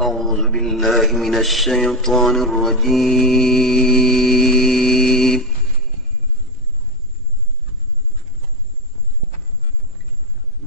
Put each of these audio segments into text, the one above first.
أعوذ بالله من الشيطان الرجيم.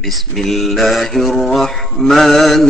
بسم الله الرحمن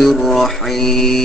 الرحيم.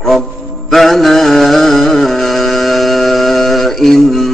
ربنا إن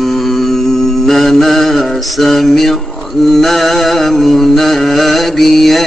سمعنا مناديا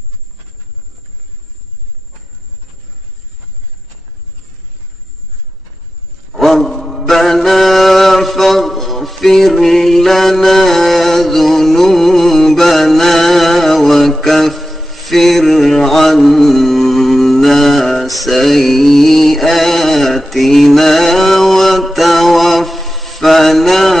ولا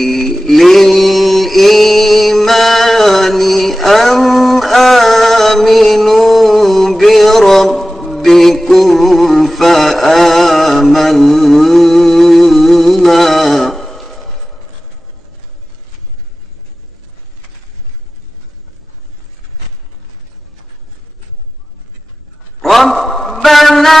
ربنا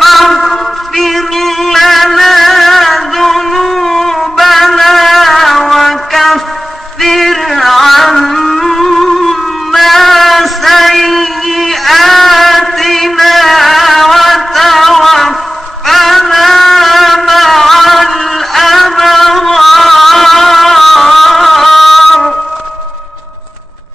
فاغفر لنا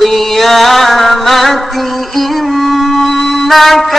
القيامة إنك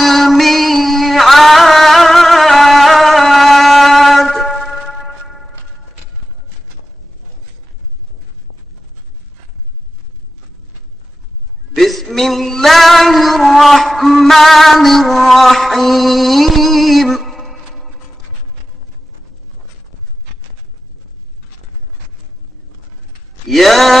يا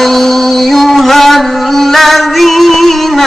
أيها الذين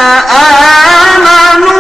آمنوا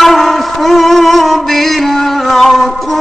أوفوا بالعقود.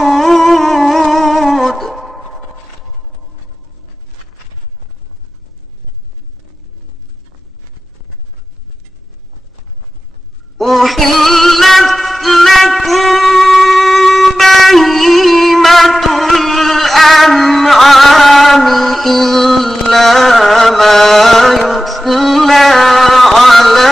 أحل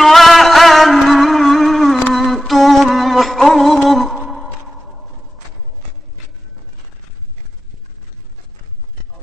وأنتم حرم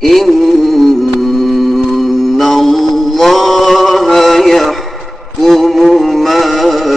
إن الله يحكم ما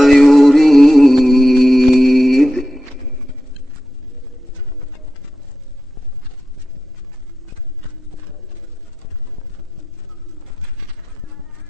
يريد.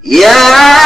يا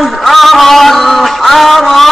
الشهر الحرام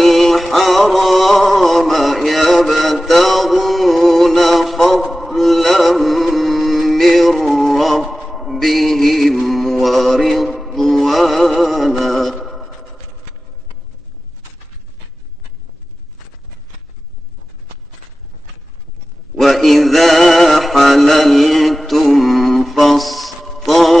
إذا حللتم فاصطادوا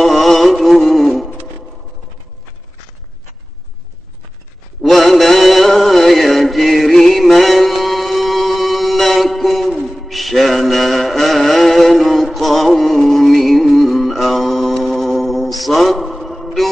ولا يجرمنكم شنآن قوم أن صدوكم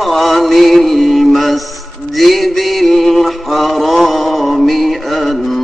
عن المسجد الحرام أن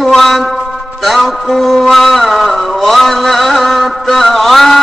والتقوى ولا تعالى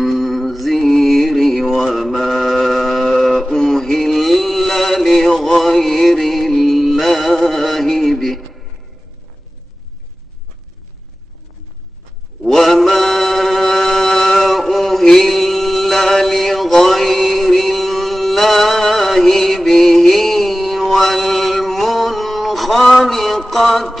الخالقة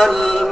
والموقوذة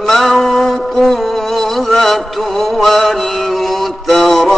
والمتردية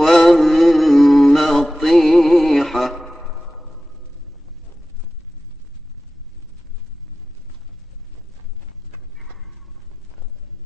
والنطيحة.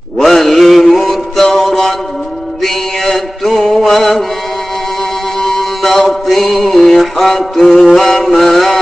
والمتردية والنطيحة وما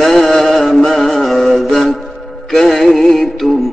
إلا ما ذكيتم.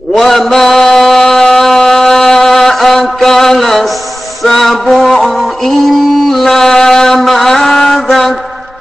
وما أكل السبع إلا ما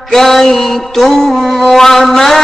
ذكيتم وما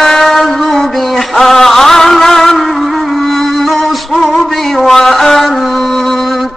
ذبح على النصب وأن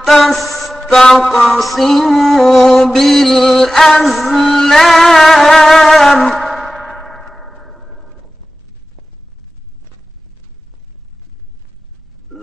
تسبح تقسموا بالأزلام.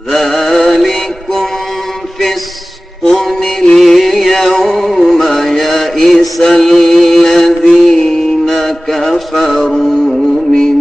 ذلكم فسق اليوم يئس الذين كفروا من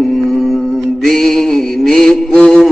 دينكم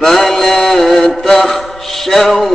فلا تخشوهم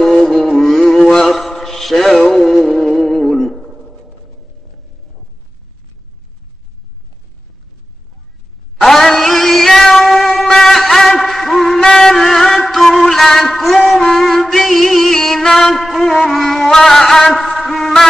دينكم وأتممت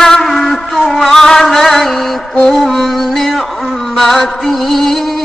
عليكم نعمتي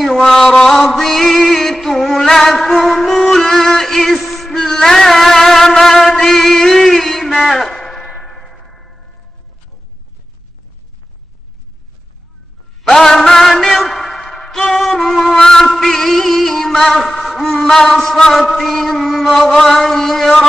ورضيت لكم الإسلام دينا. فمن اضطر في مخمصة غير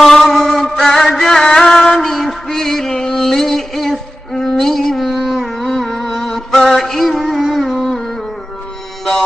متجانف لإثم فإن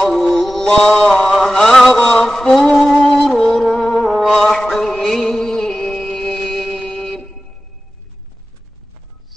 الله غفور رحيم.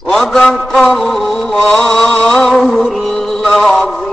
صدق الله العظيم.